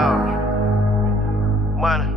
dog. Money.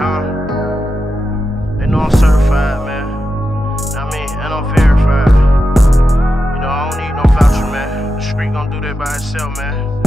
Huh? They know I'm certified, man. I mean, and I'm verified. You know, I don't need no voucher, man. The street gon' do that by itself, man.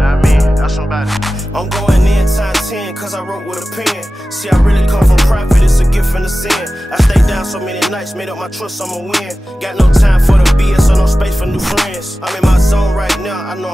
I mean? That's somebody. I'm going in times 10, cause I wrote with a pen. See, I really come from profit, it's a gift and a sin. I stayed down so many nights, made up my trust, I'ma win. Got no time for the BS or no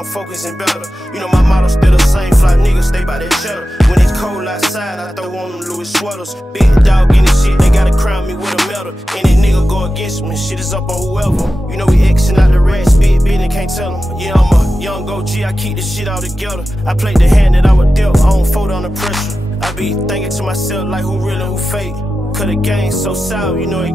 I'm focusing better. You know, my motto still the same, fly niggas stay by that cheddar. When it's cold outside, I throw on them Louis sweaters. Big dog in this shit, they gotta crown me with a medal. Any nigga go against me, shit is up on whoever. You know, we Xing out the red, spit, bit, can't tell them. Yeah, I'm a young OG, I keep this shit all together. I played the hand that I was dealt, I don't fold under pressure. I be thinking to myself, like, who real and who fake? Cause the game so sour, you know it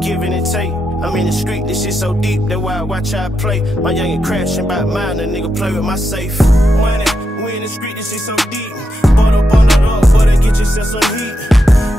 give and take. I'm in the street, this shit so deep, that's why I watch how I play. My youngin' crashing by mine, a nigga play with my safe. Money, we in the street, this shit so deep. Bought up on it up, but get yourself some heat.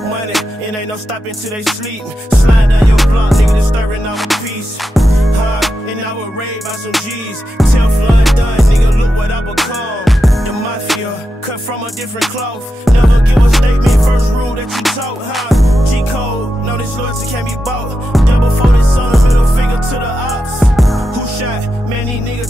Money, it ain't no stopping till they sleep. Slide down your block, nigga, disturbing our peace. Huh, and I would raid by some G's. Tell flood done, nigga, look what I become. The mafia, cut from a different cloth. Never give a statement, first rule that you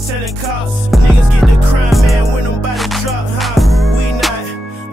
telling cops. Niggas get the crime, man, when I'm about to drop, huh? We not,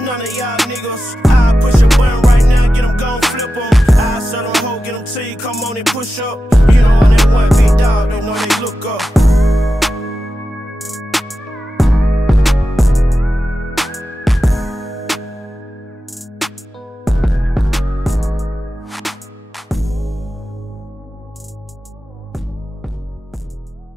none of y'all niggas. I push a button right now, get them gone, flip them. I sell them hoe, get them till you come on and push up. You know, on that one big dog, they know they look up.